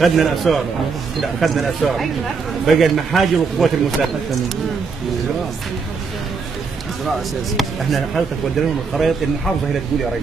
خدنا الاثار لا خدنا الاثار بقى المحاجر والقوات المسلحه إحنا حضرتك ودينا لهم الخرائط المحافظة هي اللي تقول يا ريس.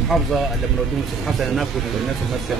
المحافظة لما نوديهم حسن ناكل الناس ماسكه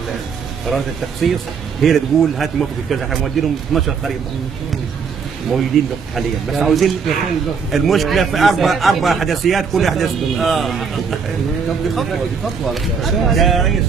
قرارات التخصيص هي اللي تقول هات موقف كذا إحنا مودي لهم 12 خريطه موجودين حاليا. بس عاوزين المشكلة في أربع أربع حدثيات كل حدث آه. خطوه دي خطوه يا ريس.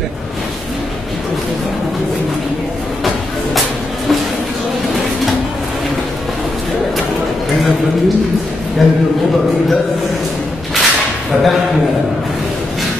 فاهمين كان الاوضه دي بس فتحنا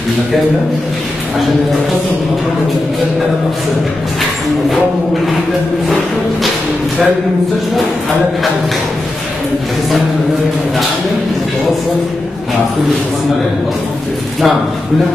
المكان ده عشان نتخصص المكان ده ثلاث اقسام موجودين داخل المستشفى خارج المستشفى على الحاله بحيث ان إحنا نقدر نتعامل ونتواصل مع كل الفصيلة نعم كلها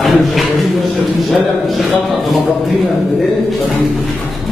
إحنا مش شغالين مش شغالين شغال مش شغال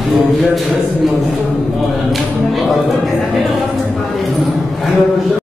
Gracias.